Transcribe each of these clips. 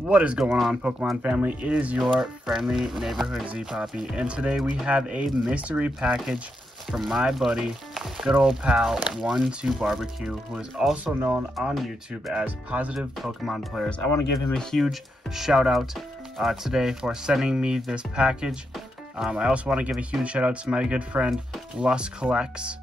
What is going on, Pokemon family? It is your friendly neighborhood zPapi, and today we have a mystery package from my buddy, good old pal, One Two Barbecue, who is also known on YouTube as Positive Pokemon Players. I want to give him a huge shout out uh, today for sending me this package. Um, I also want to give a huge shout out to my good friend, Luss Collects.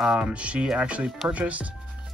Um, she actually purchased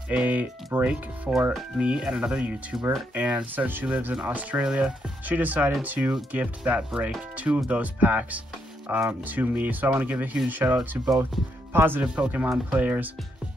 a break for me and another YouTuber, and since she lives in Australia, she decided to gift that break, two of those packs, um, to me. So I want to give a huge shout out to both positive Pokemon players,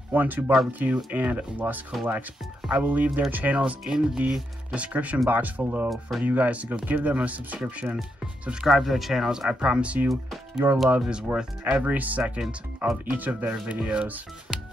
One Two Barbecue and Luss Collects. I will leave their channels in the description box below for you guys to go give them a subscription subscribe to their channels. I promise you, your love is worth every second of each of their videos.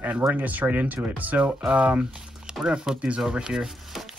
And we're gonna get straight into it. So um, we're gonna flip these over here.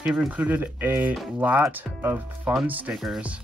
He've included a lot of fun stickers.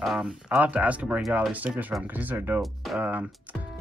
Um, I'll have to ask him where he got all these stickers from because these are dope. Um,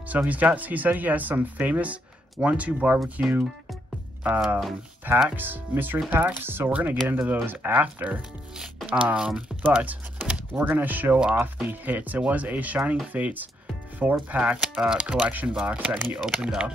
so he's got, he said he has some famous one-two barbecue um, packs, mystery packs. So we're gonna get into those after. Um, but we're gonna show off the hits. It was a Shining Fates four pack uh, collection box that he opened up.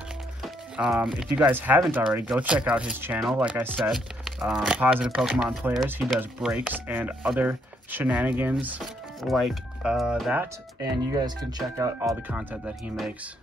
Um, if you guys haven't already, go check out his channel. Like I said, um, Positive Pokemon Players. He does breaks and other shenanigans like uh, that. And you guys can check out all the content that he makes.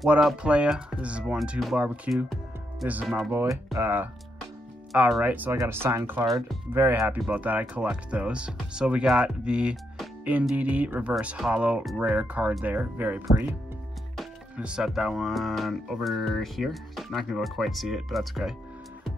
What up, playa? This is One Two Barbecue. This is my boy. Uh, all right, so I got a signed card. Very happy about that. I collect those. So we got the Indeedee Reverse Holo Rare card there. Very pretty. I'm gonna set that one over here. Not gonna be able to quite see it, but that's okay.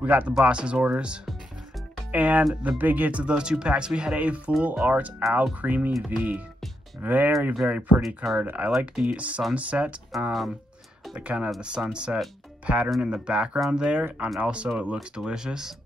We got the boss's orders. And the big hits of those two packs, we had a full art Alcremie V. Very, very pretty card. I like the sunset, um, the kind of the sunset pattern in the background there, and also it looks delicious.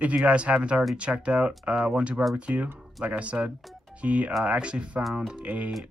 If you guys haven't already checked out uh, One Two Barbecue, like I said, he uh, actually found a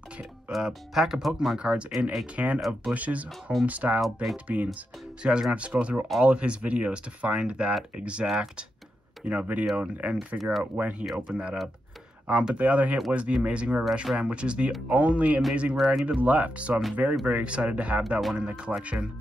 uh, pack of Pokemon cards in a can of Bush's home-style baked beans. So you guys are gonna have to scroll through all of his videos to find that exact, you know, video and, and figure out when he opened that up. Um, but the other hit was the Amazing Rare Reshiram, which is the only Amazing Rare I needed left. So I'm very, very excited to have that one in the collection.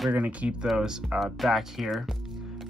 We're going to keep those uh, back here.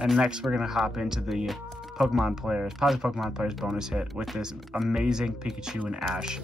And next we're going to hop into the Pokemon players, positive Pokemon players bonus hit with this amazing Pikachu and Ash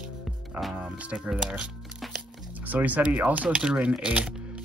um, sticker there. So he said he also threw in a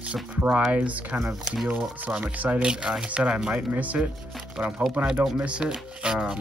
surprise kind of deal, so I'm excited. Uh, he said I might miss it, but I'm hoping I don't miss it. Um,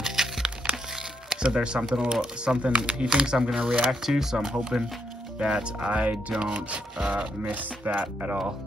so there's something something he thinks I'm gonna react to, so I'm hoping that I don't uh, miss that at all.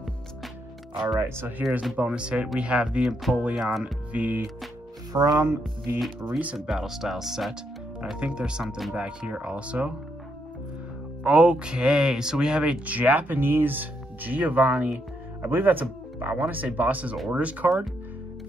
All right, so here's the bonus hit. We have the Empoleon V from the recent Battle Style set. And I think there's something back here also. Okay, so we have a Japanese Giovanni. I believe that's a, I want to say Boss's Orders card.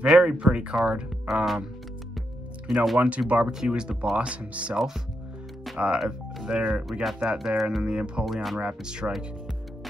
Very pretty card. Um, you know, One Two Barbecue is the boss himself. Uh, there, we got that there, and then the Empoleon Rapid Strike.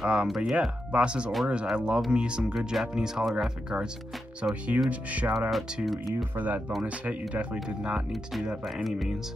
Um, but yeah, Boss's Orders, I love me some good Japanese holographic cards. So huge shout out to you for that bonus hit. You definitely did not need to do that by any means.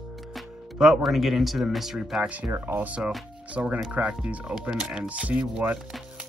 But we're going to get into the mystery packs here also. So we're going to crack these open and see what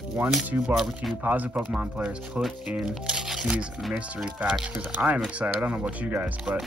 one, two barbecue positive Pokemon players put in these mystery packs because I am excited. I don't know about you guys, but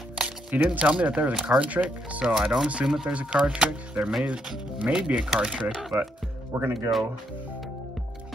he didn't tell me that there was a card trick, so I don't assume that there's a card trick. There may may be a card trick, but we're gonna go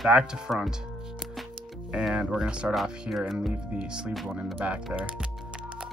back to front. And we're gonna start off here and leave the sleeve one in the back there.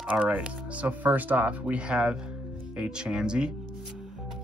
All right, so first off, we have a Chansey.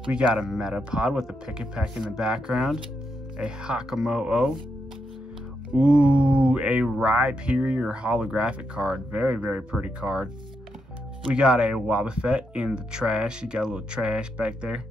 We got a Metapod with a Pikipek in the background. A Hakamo-O. Ooh, a Rhyperior holographic card. Very, very pretty card. We got a Wobbuffet in the trash. You got a little trash back there.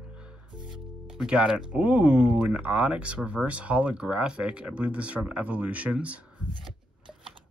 We got an, ooh, an Onix reverse holographic. I believe this is from Evolutions.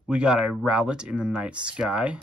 We got a Rowlet in the night sky.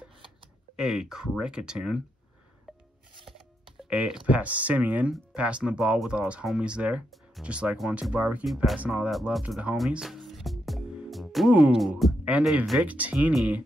A Kricketune. A Passimian passing the ball with all his homies there. Just like One Two Barbecue, passing all that love to the homies. Ooh, and a Victini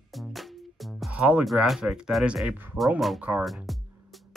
holographic. That is a promo card.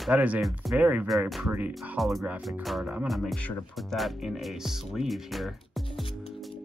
That is a very, very pretty holographic card. I'm going to make sure to put that in a sleeve here.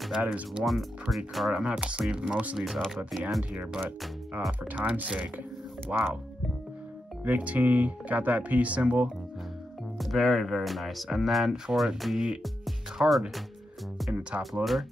That is one pretty card. I'm going to have to sleeve most of these up at the end here, but uh, for time's sake, wow. Victini got that P symbol. Very, very nice. And then for the card in the top loader,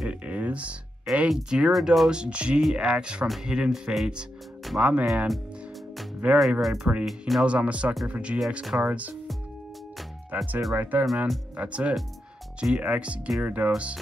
it is a Gyarados GX from Hidden Fates. My man, very, very pretty. He knows I'm a sucker for GX cards. That's it right there, man. That's it. GX Gyarados.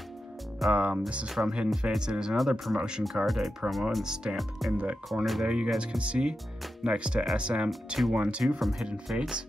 Um, this is from Hidden Fates. It is another promotion card, a promo and stamp in the corner there you guys can see next to SM212 from Hidden Fates.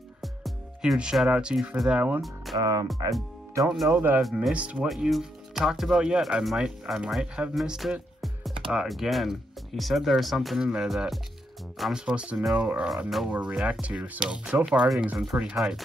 Huge shout out to you for that one. Um, I don't know that I've missed what you've talked about yet. I might I might have missed it. Uh, again, he said there's something in there that I'm supposed to know or know or react to. So so far everything's been pretty hype.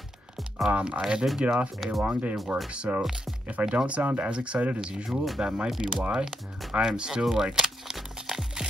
Um, I did get off a long day of work, so if I don't sound as excited as usual, that might be why. I am still like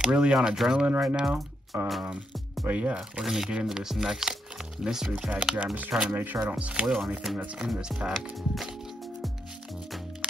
really on adrenaline right now. Um, but yeah, we're gonna get into this next mystery pack here. I'm just trying to make sure I don't spoil anything that's in this pack.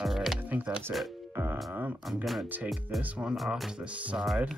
All right, I think that's it. Um, I'm gonna take this one off to the side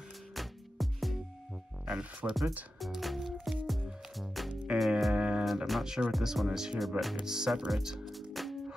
and flip it. And I'm not sure what this one is here, but it's separate.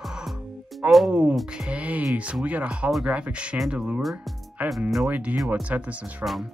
okay, so we got a holographic Chandelure. I have no idea what set this is from.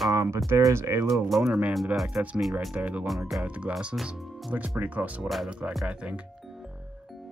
Um, but there is a little loner man in the back. That's me right there, the loner guy with the glasses. Looks pretty close to what I look like, I think.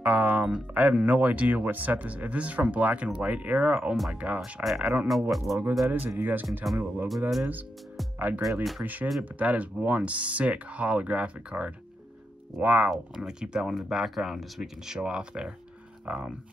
Um, I have no idea what set this If this is from black and white era, oh my gosh. I, I don't know what logo that is. If you guys can tell me what logo that is, I'd greatly appreciate it. But that is one sick holographic card. Wow. I'm going to keep that one in the background just so we can show off there. Um,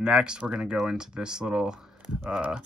next, we're going to go into this little uh,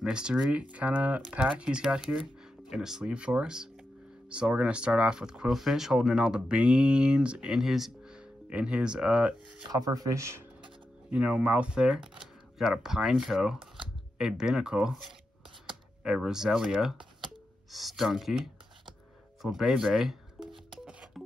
mystery kind of pack he's got here in a sleeve for us. So we're going to start off with Qwilfish holding in all the beans in his in his uh, pufferfish, you know, mouth there. We got a Pineco, a Binacle, a Roselia, Stunky, Flabebe,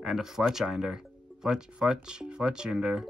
and a Fletchinder. Fletch, Fletch, Fletchinder.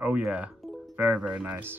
Oh yeah, very, very nice.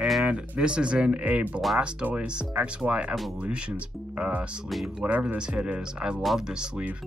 And this is in a Blastoise XY Evolutions uh, sleeve, whatever this hit is. I love this sleeve.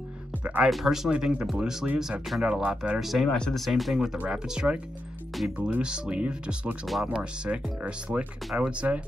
I personally think the blue sleeves have turned out a lot better. Same, I said the same thing with the Rapid Strike. The blue sleeve just looks a lot more sick or slick, I would say.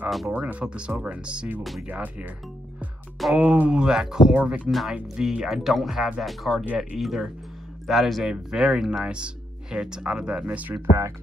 Uh, but we're gonna flip this over and see what we got here. Oh, that Corviknight V. I don't have that card yet either. That is a very nice hit out of that mystery pack.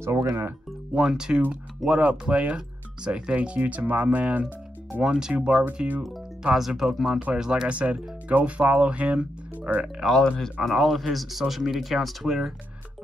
So we're gonna one, two, what up, playa? Say thank you to my man, one, two barbecue, positive Pokemon players. Like I said, go follow him or all of his on all of his social media accounts, Twitter,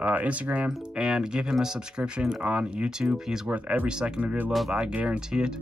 uh, Instagram, and give him a subscription on YouTube. He's worth every second of your love. I guarantee it.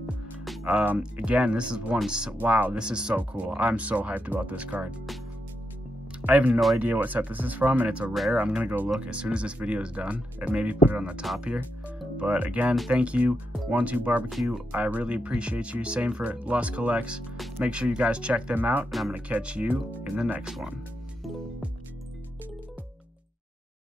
Um, again, this is one. Wow, this is so cool. I'm so hyped about this card. I have no idea what set this is from, and it's a rare. I'm gonna go look as soon as this video is done, and maybe put it on the top here. But again, thank you, One Two Barbecue. I really appreciate you. Same for Luss Collects. Make sure you guys check them out, and I'm gonna catch you in the next one.